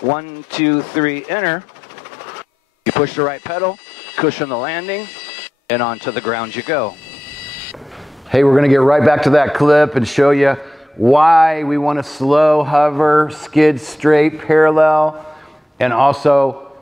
One, two, three, enter. You push the right pedal, cushion the landing, and onto the ground you go. Hey, we're going to get right back to that clip and show you why we want to slow, hover, skid straight, parallel, and also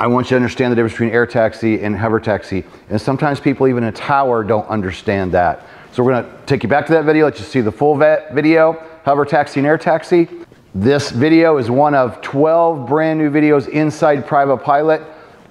I want you to understand the difference between air taxi and hover taxi. And sometimes people even in a tower don't understand that. So we're gonna take you back to that video, let you see the full video, hover taxi and air taxi. This video is one of 12 brand new videos inside Private Pilot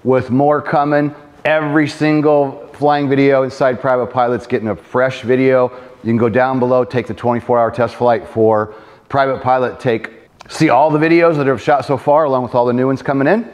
with more coming. Every single flying video inside Private Pilot's getting a fresh video. You can go down below, take the 24 hour test flight for Private Pilot, take, see all the videos that have shot so far along with all the new ones coming in.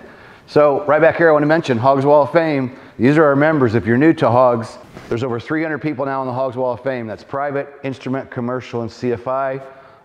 So right back here, I want to mention Hogs Wall of Fame. These are our members. If you're new to Hogs, there's over 300 people now on the Hogs Wall of Fame. That's private, instrument, commercial, and CFI.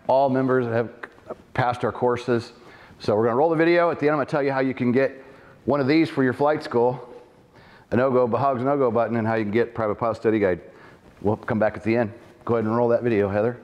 All members have passed our courses. So we're going to roll the video. At the end, I'm going to tell you how you can get one of these for your flight school, a no-go, Hogs no-go button, and how you can get Private Pilot Study Guide. We'll come back at the end. Go ahead and roll that video, Heather.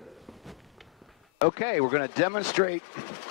Okay, we're going to demonstrate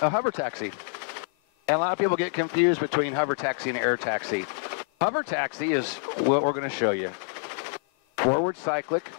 a hover taxi. And a lot of people get confused between hover taxi and air taxi. Hover taxi is what we're going to show you. Forward cyclic.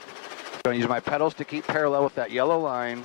I'm going to use my pedals to keep parallel with that yellow line.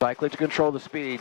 Cyclic to control the speed.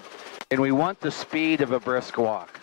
And we want the speed of a brisk walk.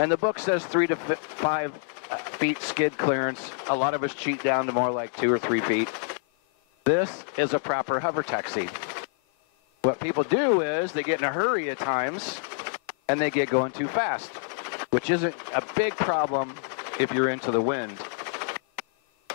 And the book says three to five uh, feet skid clearance. A lot of us cheat down to more like two or three feet. This is a proper hover taxi. What people do is they get in a hurry at times and they get going too fast, which isn't a big problem if you're into the wind.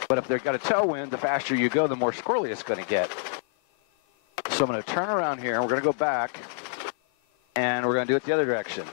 But if they've got a tailwind, the faster you go, the more squirrely it's going to get. So I'm going to turn around here, and we're going to go back, and we're going to do it the other direction.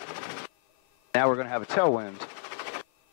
Now we're going to have a tailwind.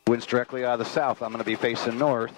Wind's directly out of the south. I'm going to be facing north,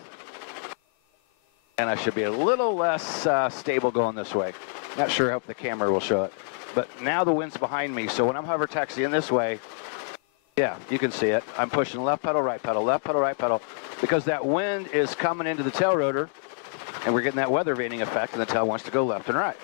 and I should be a little less uh, stable going this way. Not sure, I hope the camera will show it. But now the wind's behind me, so when I'm hover taxiing this way, yeah, you can see it. I'm pushing left pedal, right pedal, left pedal, right pedal, because that wind is coming into the tail rotor, and we're getting that weather vaning effect, and the tail wants to go left and right.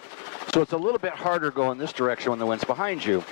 So it's a little bit harder going this direction when the wind's behind you.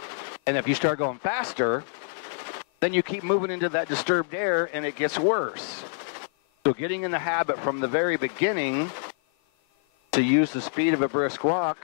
And if you start going faster, then you keep moving into that disturbed air, and it gets worse. So getting in the habit from the very beginning to use the speed of a brisk walk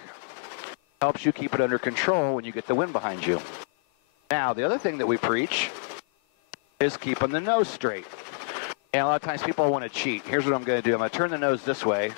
helps you keep it under control when you get the wind behind you. Now, the other thing that we preach is keeping the nose straight. And a lot of times people want to cheat. Here's what I'm going to do. I'm going to turn the nose this way.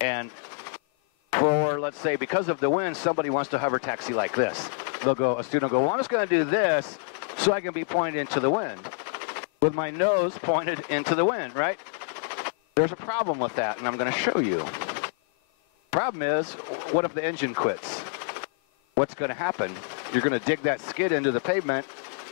And for, let's say, because of the wind, somebody wants to hover taxi like this. They'll go, a student will go, well, I'm just going to do this so I can be pointed into the wind with my nose pointed into the wind, right? There's a problem with that, and I'm going to show you. Problem is, what if the engine quits? What's going to happen? You're going to dig that skid into the pavement,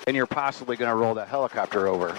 and you're possibly going to roll that helicopter over.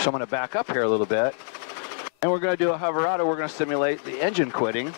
So I'm going to back up here a little bit, and we're going to do a hover auto. We're going to simulate the engine quitting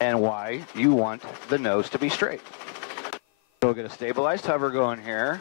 and why you want the nose to be straight. So we'll get a stabilized hover going here.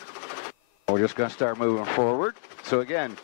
We're just going to start moving forward. So again,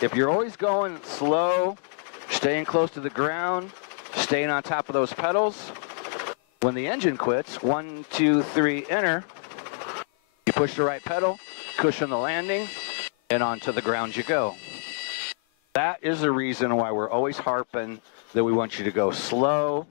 if you're always going slow, staying close to the ground, staying on top of those pedals, when the engine quits, one, two, three, enter, you push the right pedal, cushion the landing, and onto the ground you go. That is the reason why we're always harping that we want you to go slow,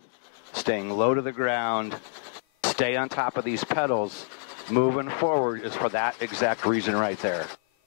staying low to the ground, stay on top of these pedals. Moving forward is for that exact reason right there.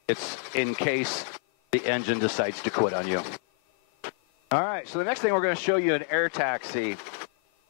It's in case the engine decides to quit on you. All right, so the next thing we're going to show you an air taxi.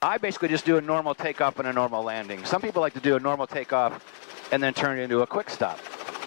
I basically just do a normal takeoff and a normal landing. Some people like to do a normal takeoff and then turn it into a quick stop,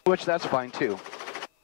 which that's fine too.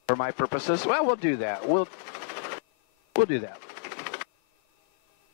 For my purposes, well, we'll do that. We'll we'll do that.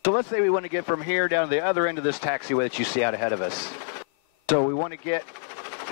So let's say we want to get from here down to the other end of this taxiway that you see out ahead of us. So we want to get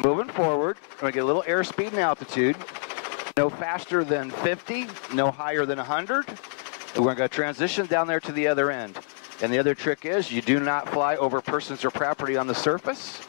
moving forward. We're going to get a little airspeed and altitude. No faster than 50, no higher than 100. And we're going to transition down there to the other end. And the other trick is you do not fly over persons or property on the surface.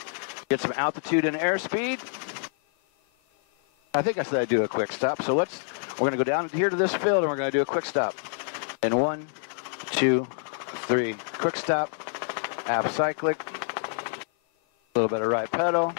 Get some altitude and airspeed. I think I said I'd do a quick stop. So let's, we're going to go down here to this field and we're going to do a quick stop. And one, two, three. Quick stop, half cyclic, a little bit of right pedal,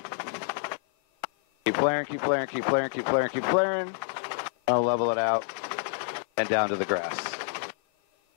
Keep flaring, keep flaring, keep flaring, keep flaring, keep flaring. I'll level it out and down to the grass.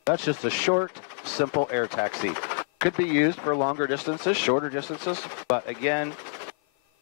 That's just a short, simple air taxi. Could be used for longer distances, shorter distances, but again,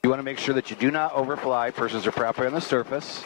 you want to make sure that you do not overfly. Persons are properly on the surface,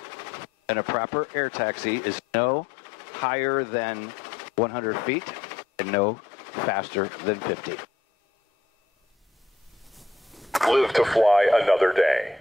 and a proper air taxi is no higher than 100 feet no faster than 50. Live to fly another day.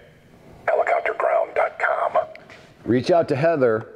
Helicopterground.com. reach out to Heather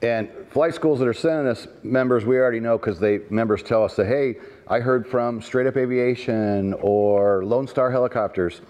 and flight schools that are sending us members we already know because they members tell us that hey I heard from Straight Up Aviation or Lone Star Helicopters.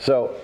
So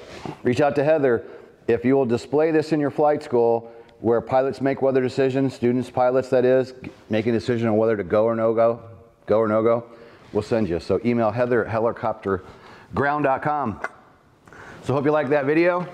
reach out to Heather if you will display this in your flight school where pilots make weather decisions, students, pilots that is, making a decision on whether to go or no go, go or no go, we'll send you. So email Heather at helicopterground.com. So hope you like that video.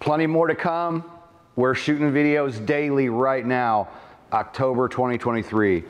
Plenty more to come. We're shooting videos daily right now, October 2023.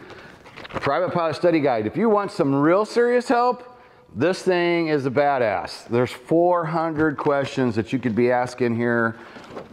Private Pilot Study Guide. If you want some real serious help, this thing is a badass. There's 400 questions that you could be asking here.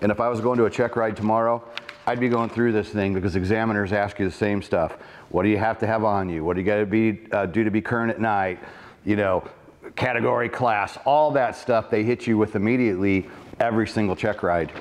And if I was going to a check ride tomorrow, I'd be going through this thing because examiners ask you the same stuff. What do you have to have on you? What do you got to be uh, do to be current at night? You know, category, class, all that stuff they hit you with immediately every single check ride.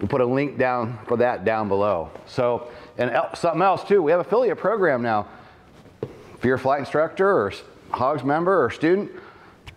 We put a link down for that down below. So, and el- something else too, we have affiliate program now. If you're a flight instructor or HOGS member or student,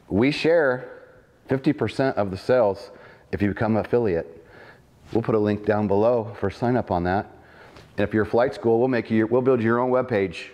we share 50% of the sales if you become an affiliate. We'll put a link down below for sign up on that. And if you're flight school, we'll make you, we'll build your own webpage.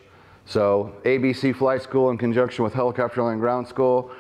So ABC Flight School in conjunction with Helicopter Online Ground School,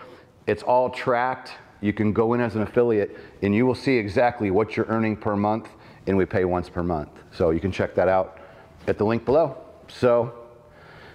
it's all tracked. You can go in as an affiliate and you will see exactly what you're earning per month and we pay once per month. So you can check that out at the link below. So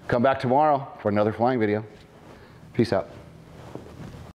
come back tomorrow for another flying video. Peace out.